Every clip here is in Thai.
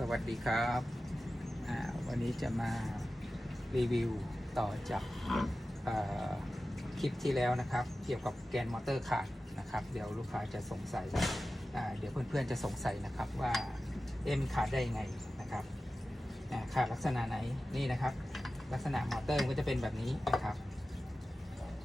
สวัสดีครับวันนี้จะมารีวิวต่อจากคลิปที่แล้วนะครับ เกี่ยวกับแกนมอเตอร์ขาดนะครับ เดี๋ยวลูกค้าจะสงสัยเดี๋ยวเพื่อนๆจะสงสัยนะครับว่าเอ็มขาดได้ยังไงนะครับขาดลักษณะไหนนี่นะครับ ลักษณะมอเตอร์ก็จะเป็นแบบนี้นะครับ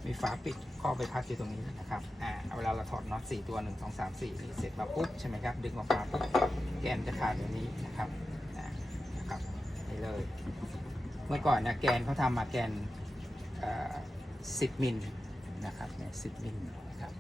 มีฝาปิดข้อใบพัดอยู่ตรงนี้นะครับอ่าเวลาเราถอดน็อต4ตัว 1 2 3 4นี่เสร็จมาปุ๊บใช่ไหมครับ ดึงออกมาปุ๊บแกนจะขาดแบบนี้นะครับนะครับนี่เลย เมื่อก่อนนะแกนเขาทำมาแกนเอ่อ10มิลนะครับเนี่ย10มิลนะครับ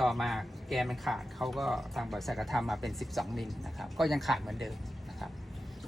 ต่อมาแกนมันขาดเขาก็ทางบริษัทก็ทำมาเป็น 12 มิลนะครับก็ยังขาดเหมือนเดิมนะครับ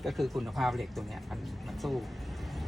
ก็คือคุณภาพเหล็กตัวเนี้ยมันมันสู้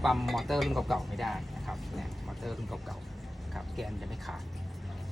ปั๊มมอเตอร์รุ่นเก่าๆไม่ได้นะครับเนี่ยมอเตอร์รุ่นเก่าๆครับแกนจะไม่ขาด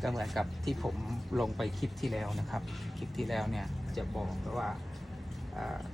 ก็เหมือนกับที่ผมลงไปคลิปที่แล้วนะครับ คลิปที่แล้วเนี่ยจะบอกว่า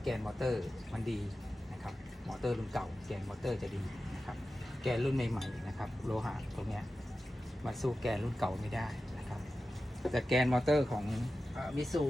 แกนมอเตอร์มันดีนะครับมอเตอร์รุ่นเก่าแกนมอเตอร์จะดีนะครับแกนรุ่นใหม่ๆนะครับโลหะตัวเนี้ยมันสู้แกนรุ่นเก่าไม่ได้นะครับแต่แกนมอเตอร์ของมิซู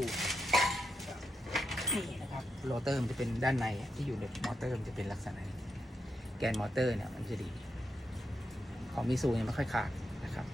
นี่นะครับโรเตอร์มันจะเป็นด้านในที่อยู่ในมอเตอร์มันจะเป็นลักษณะนี้ กนมอเตอร์เนี่ยมันจะดี ของมิซูยังไม่ค่อยขาดนะครับ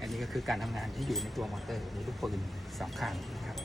อันนี้ก็คือการทำงานที่อยู่ในตัวมอเตอร์มีลูกปืนสองข้างนะครับ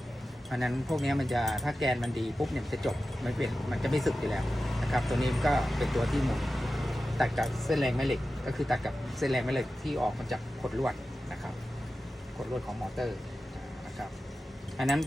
เพราะนั้นพวกนี้มันจะถ้าแกนมันดีปุ๊บเนี่ยมันจะจบไม่เปลี่ยนมันจะไม่สึกอยู่แล้วนะครับ ตัวนี้ก็เป็นตัวที่หมุนตัดกับเส้นแรงแม่เหล็ก ก็คือตัดกับเส้นแรงแม่เหล็กที่ออกมาจากขดลวดนะครับขดลวดของมอเตอร์นะครับ อันนั้น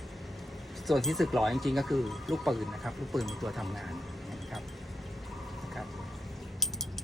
ส่วนที่สึกหรอจริงๆก็คือลูกปืนนะครับ ลูกปืนเป็นตัวทำงานนะครับนะครับ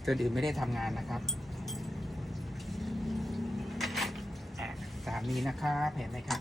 ตัวอื่นไม่ได้ทำงานนะครับอะตามนี้นะครับเห็นไหมครับ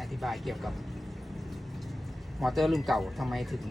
อธิบายเกี่ยวกับ มอเตอร์รุ่นเก่าทำไมถึง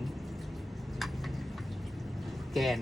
แกน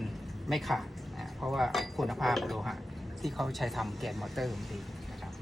ไม่ขาดอะเพราะว่าคุณภาพโลหะที่เขาใช้ทำแกนมอเตอร์มันดีนะครับ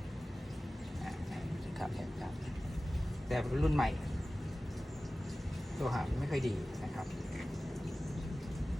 อะครับแต่รุ่นใหม่ โลหะไม่ค่อยดีนะครับ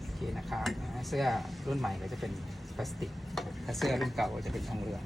โอเคนะครับเสื้อรุ่นใหม่ก็จะเป็นพลาสติกถ้าเสื้อรุ่นเก่าก็จะเป็นทองเหลือง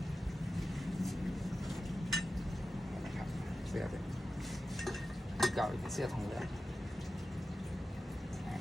นะครับเสื้อเป็นเก่าเป็นเสื้อทองเหลือง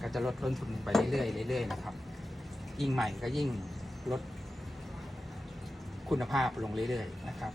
ก็จะลดต้นทุนไปเรื่อยๆเรื่อยๆนะครับ ยิ่งใหม่ก็ยิ่งลดคุณภาพลงเรื่อยๆนะครับ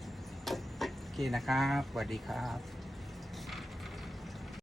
โอเคนะครับ สวัสดีครับ